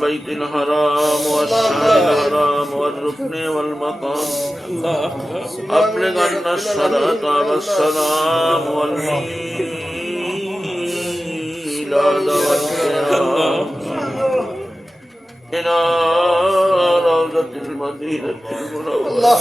والبيت الحرام والشهر الحرام والركن والمقام. أبلغ عنا الصلاة والسلام والميلاد والقيام إلى روضة المدينة المنورة.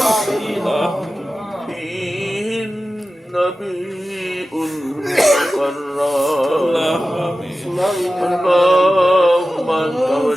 فيه النبي المقرر اللهم أنت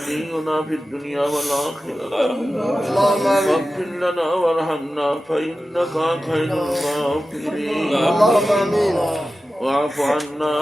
ولينا في الدنيا والآخرة. واغفر لنا وارحمنا فإنك خير الغافرين. واعف عنا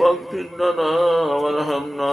واغفر لنا وارحمنا.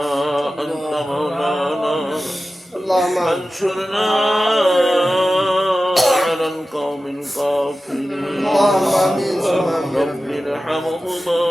أنت مولانا. انصرنا على القوم الكافرين. رب ارحمهما.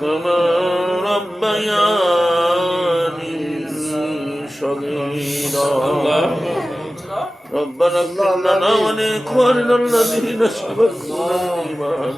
كما ربياني ربنا اغفر لنا ولإخواننا الذين سبقونا بالإيمان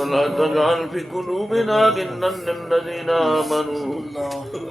ولا تجعل في قلوبنا غلا للذين آمنوا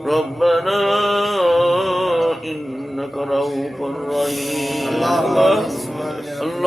ربنا إنك رؤوف رحيم اللهم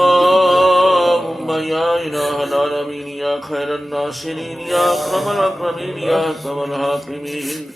يا إله العالمين يا خير الناصرين يا أكرم الأكرمين يا أكرم الحاكمين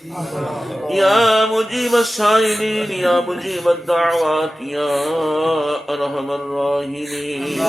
يا مجيب السائلين يا مجيب الدعوات يا أرحم الراحمين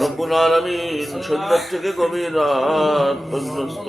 رب العالمين সন্ধ্যা থেকে গভীর রাত পর্যন্ত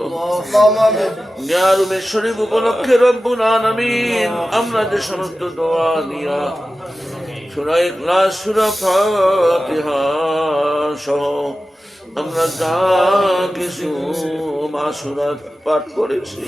নিয়ারুমের শরীফ উপলক্ষে রব্বুল আলামিন আমরা যে সমস্ত দোয়া দিয়া সুরা ইখলাস সুরা ফাতিহা সহ। আমরা যা কিছু মাসুরাত পাঠ করেছি,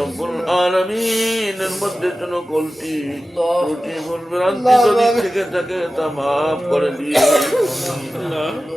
রব্বুল আলামিনের মধ্যে যেন কলটি ত্রুটি, ভুল ভ্রান্তি যদি থেকে থাকে তা মাফ করে দিয়ে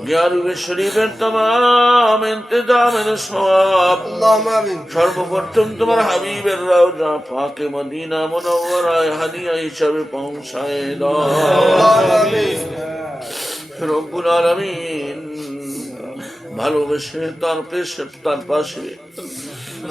গিয়ারুবে শরীফের তাম ইন্তজামের সওয়াব, সর্বপ্রথম তোমার হাবিবের রাজা ফাকে মদিনা মনোবরায় হাদিয়া হিসাবে পৌঁছায় দাও। রব্বুল আলামিন ভালোবেসে তার পেশে তার পাশে।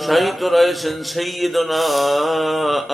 শাহিত রয়েছেন সৈয়দনা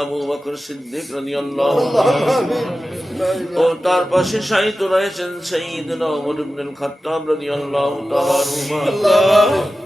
আবু বকর সিদ্দিক রাদিয়াল্লাহু ও তার পাশে শাহিত রয়েছেন সৈয়দনা ওমর ইবনুল খাত্তাব রাদিয়াল্লাহু তাআলা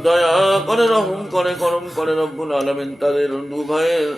দয়া করে রহম করে করম করে রব্বুল আলামিন তাদের উভয়ের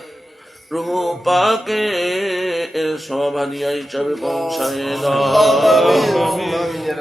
রুহ পাকে এর সভাধিয়া হিসাবে পৌঁছায়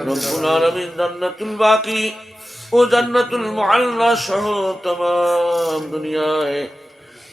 রব্বুল আলামিন জান্নাতুল বাকি ও জান্নাতুল মুআল্লা সহ तमाम দুনিয়ায়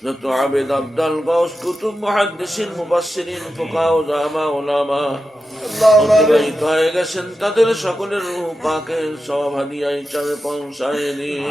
যত আবেদ আবদাল গাউস কুতুব মুহাদ্দিসিন মুফাসসিরিন ফুকাহা ও জামা উলামা অতিবাহিত হয়ে গেছেন তাদের সকলের রূহ পাকে সভাধিয়া হিসাবে পৌঁছায় দিন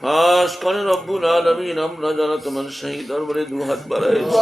খাস করে রব্বুল আলমিন আমরা যারা তোমার সেই দরবারে দু হাত বাড়াইছি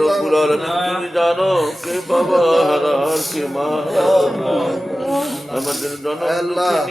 রব্বুল আলমিন তুমি জানো কে বাবা হারা আর কে মা Allah.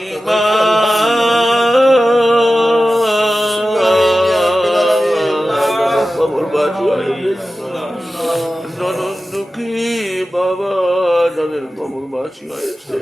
Donunduki baba. যাদের কবর বাসী হয়েছে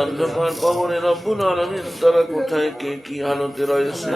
অন্ধকার কবরে রব্বুল আলমিন তারা কোথায় কে কি হালতে রয়েছে।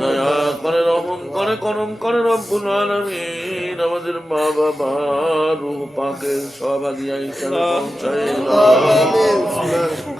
দয়া করে রহম করে করম করে রব্বুল আলমিন আমাদের মা বাবা রুহ পাকে পৌঁছায়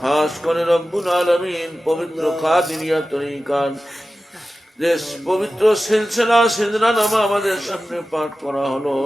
খাস করে রব্বুল আলমিন পবিত্র খাদিনিয়া তরিকার যে পবিত্র সিলসিলা সিলসিলা নামা আমাদের সামনে পাঠ করা হলো।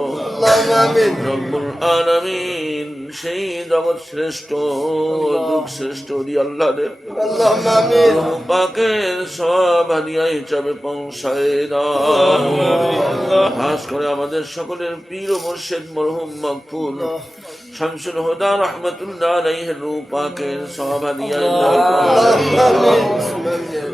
আলামিন সেই জগৎ শ্রেষ্ঠ যুগ শ্রেষ্ঠ দি আল্লাহদের পাকের সব হাদিয়া হিসাবে পৌঁছায় দাও। খাস করে আমাদের সকলের পীর ও মুর্শিদ মরহুম মকফুল। শামসুল হুদা রহমতুল্লাহ আলাইহির রূহ পাকের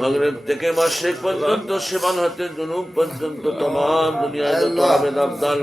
মগরব থেকে মাসিক পর্যন্ত সেবান হতে জুনুব পর্যন্ত তমাম দুনিয়ায় যত আবেদ আবদাল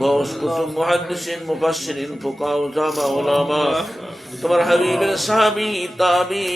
বস কুতুব মুহাদ্দিসিন মুফাসসিরিন ফুকাহা উলামা উলামা তোমার হাবিবের সাহাবী তাবি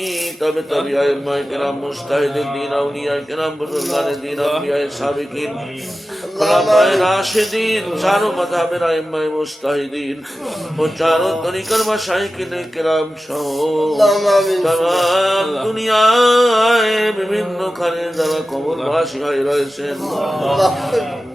তবে তবে আইমায়ে কেরাম মুস্তাহিদিন দিন আউলিয়া কেরাম বুজুর্গানে দিন আম্বিয়ায়ে সাবিকিন খোলাফায়ে রাশিদিন চারো মাযহাবের আইমায়ে মুস্তাহিদিন। তরিকার মাশাইখিনে কেরাম সহ। দুনিয়া দুনিয়ায় বিভিন্ন খানে যারা কবরবাসী হয়ে রয়েছেন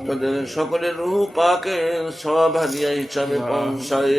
তাদের সকলের রুহ পাকে সব হাদিয়া হিসাবে পৌঁছায়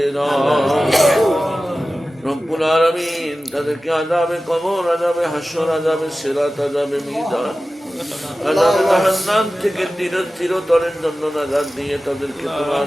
রব্বুল আলামিন তাদেরকে আজাবে কবর আজাবে হাসর আজাবে সিরাত আজাবে আজাবে জাহান্নাম থেকে চির চিরতরের জন্য নাজাত দিয়ে তাদেরকে তোমার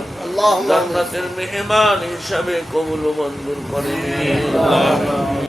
জান্নাতের মেহমান হিসাবে কবুল ও মঞ্জুর করে।